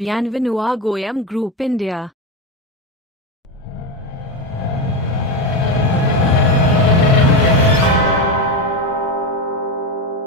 Bienvenue à Goyam Group India.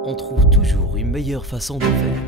On trouve toujours une meilleure façon de faire.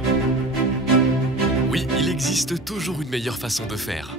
Oui, il existe toujours une meilleure façon de faire.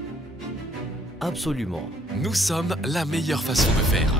Absolument. Nous sommes la meilleure façon de faire.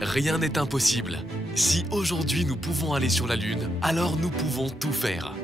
Rien n'est impossible. Si aujourd'hui nous pouvons aller sur la Lune, alors nous pouvons tout faire.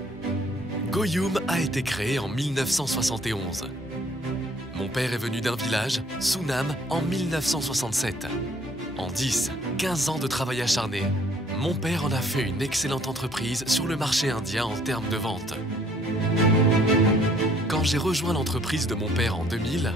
Goyum a été créé en 1971. Mon père est venu d'un village, Sunam, en 1967. En 10, 15 ans de travail acharné, mon père en a fait une excellente entreprise sur le marché indien en termes de vente. Quand j'ai rejoint l'entreprise de mon père en 2000,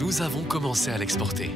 nous avons commencé à l'exporter.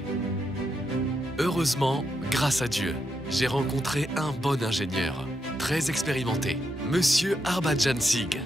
Heureusement, grâce à Dieu, j'ai rencontré un bon ingénieur, très expérimenté, Monsieur Arbadjan Sig.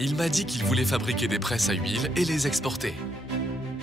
Il m'a dit qu'il voulait fabriquer des presses à huile et les exporter.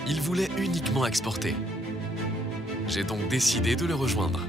Il voulait uniquement exporter. J'ai donc décidé de le rejoindre.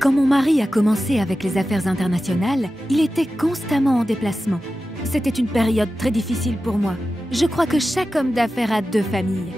Quand mon mari a commencé avec les affaires internationales, il était constamment en déplacement. C'était une période très difficile pour moi. Je crois que chaque homme d'affaires a deux familles.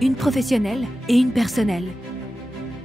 Une professionnelle et une personnelle.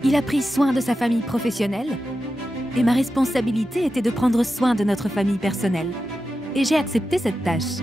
Il a pris soin de sa famille professionnelle et ma responsabilité était de prendre soin de notre famille personnelle. Et j'ai accepté cette tâche.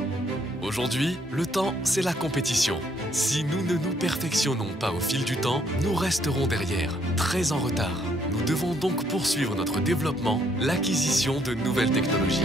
Aujourd'hui, le temps, c'est la compétition. Si nous ne nous perfectionnons pas au fil du temps, nous resterons derrière, très en retard. Nous devons donc poursuivre notre développement, l'acquisition de nouvelles technologies.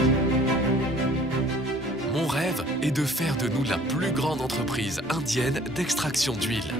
Mon rêve est de faire de nous la plus grande entreprise indienne d'extraction d'huile.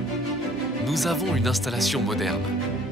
Nous avons une installation moderne,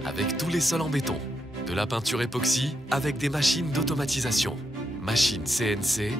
avec tous les sols en béton, de la peinture époxy avec des machines d'automatisation, machines CNC,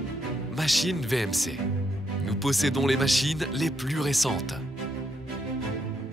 machines VMC. Nous possédons les machines les plus récentes.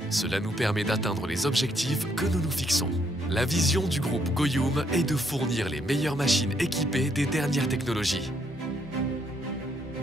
Cela nous permet d'atteindre les objectifs que nous nous fixons. La vision du groupe Goyum est de fournir les meilleures machines équipées des dernières technologies,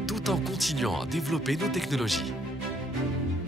tout en continuant à développer nos technologies.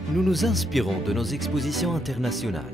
Nous nous inspirons de nos expositions internationales.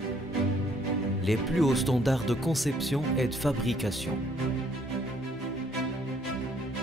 Les plus hauts standards de conception et de fabrication.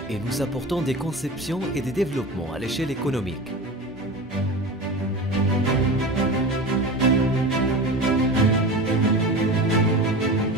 Et nous apportons des conceptions et des développements à l'échelle économique.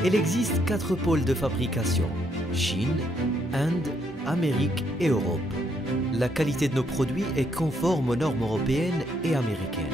Il existe quatre pôles de fabrication. Chine, Inde, Amérique et Europe. La qualité de nos produits est conforme aux normes européennes et américaines.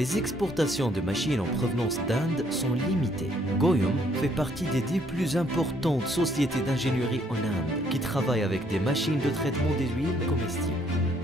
Les exportations de machines en provenance d'Inde sont limitées. Goyum fait partie des dix plus importantes sociétés d'ingénierie en Inde qui travaillent avec des machines de traitement des huiles comestibles.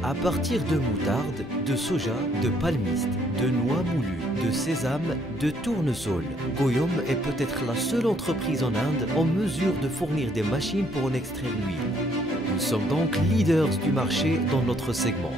À partir de moutarde, de soja, de palmiste, de noix moulues, de sésame, de tournesol, Goyum est peut-être la seule entreprise en Inde en mesure de fournir des machines pour en extraire l'huile. Nous sommes donc leaders du marché dans notre segment.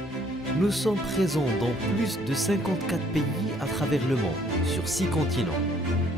Nous sommes présents dans plus de 54 pays à travers le monde, sur 6 continents.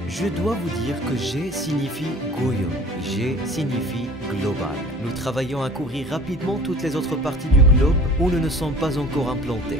Je dois vous dire que G signifie Goyum, G signifie global. Nous travaillons à couvrir rapidement toutes les autres parties du globe où nous ne sommes pas encore implantés.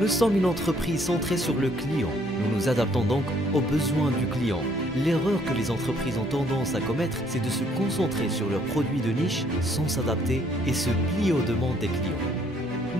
Nous sommes une entreprise centrée sur le client. Nous nous adaptons donc aux besoins du client. L'erreur que les entreprises ont tendance à commettre, c'est de se concentrer sur leurs produits de niche sans s'adapter et se plier aux demandes des clients.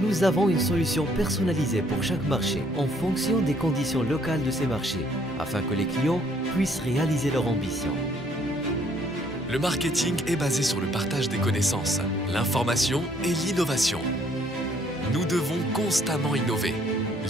Nous avons une solution personnalisée pour chaque marché en fonction des conditions locales de ces marchés, afin que les clients puissent réaliser leurs ambitions. Le marketing est basé sur le partage des connaissances, l'information et l'innovation. Nous devons constamment innover.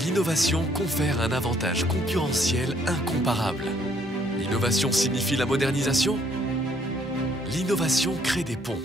L'innovation confère un avantage concurrentiel incomparable. L'innovation signifie la modernisation L'innovation crée des ponts.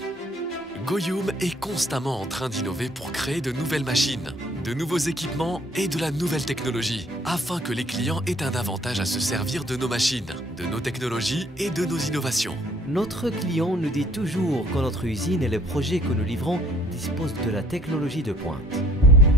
Goyum est constamment en train d'innover pour créer de nouvelles machines, de nouveaux équipements et de la nouvelle technologie, afin que les clients aient un avantage à se servir de nos machines, de nos technologies et de nos innovations. Notre client nous dit toujours que notre usine et les projets que nous livrons disposent de la technologie de pointe.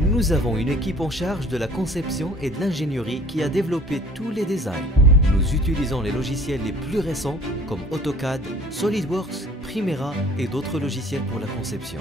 Nous avons une équipe en charge de la conception et de l'ingénierie qui a développé tous les designs. Nous utilisons les logiciels les plus récents comme AutoCAD, SolidWorks, Primera et d'autres logiciels pour la conception.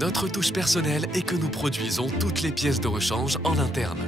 Notre touche personnelle est que nous produisons toutes les pièces de rechange en interne.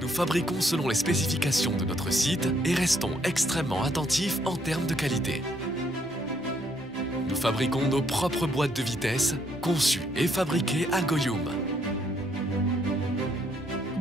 Nous fabriquons selon les spécifications de notre site et restons extrêmement attentifs en termes de qualité. Nous fabriquons nos propres boîtes de vitesse, conçues et fabriquées à Goyum.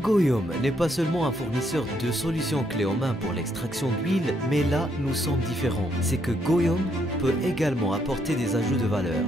Goyum n'est pas seulement un fournisseur de solutions clés en main pour l'extraction d'huile, mais là nous sommes différents. C'est que Goyum peut également apporter des ajouts de valeur.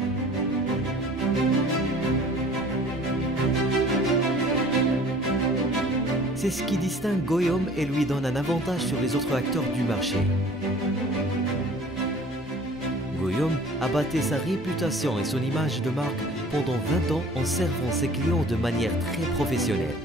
C'est ce qui distingue Goyum et lui donne un avantage sur les autres acteurs du marché. Goyum a bâti sa réputation et son image de marque pendant 20 ans en servant ses clients de manière très professionnelle.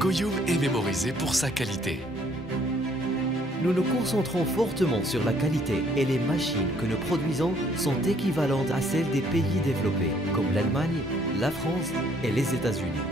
Goyum est mémorisé pour sa qualité. Nous nous concentrons fortement sur la qualité et les machines que nous produisons sont équivalentes à celles des pays développés, comme l'Allemagne, la France et les États-Unis.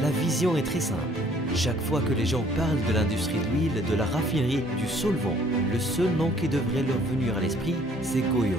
La vision est très simple. Chaque fois que les gens parlent de l'industrie de l'huile, de la raffinerie, du solvant, le seul nom qui devrait leur venir à l'esprit, c'est Goyum.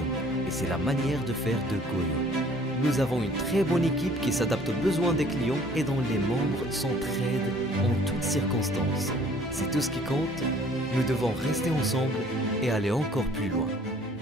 Et c'est la manière de faire de Goyum. Nous avons une très bonne équipe qui s'adapte aux besoins des clients et dont les membres s'entraident en toutes circonstances. C'est tout ce qui compte. Nous devons rester ensemble et aller encore plus loin.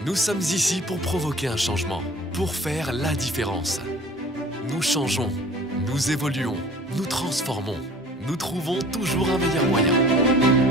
Nous sommes ici pour provoquer un changement, pour faire la différence. Nous changeons, nous évoluons, nous transformons, nous trouvons toujours un meilleur moyen.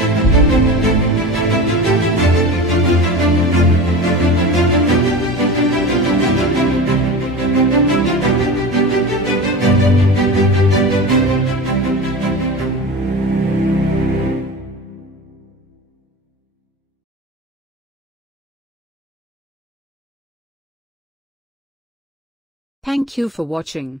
Thank you for watching.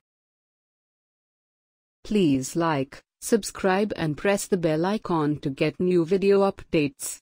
Please like, subscribe and press the bell icon to get new video updates.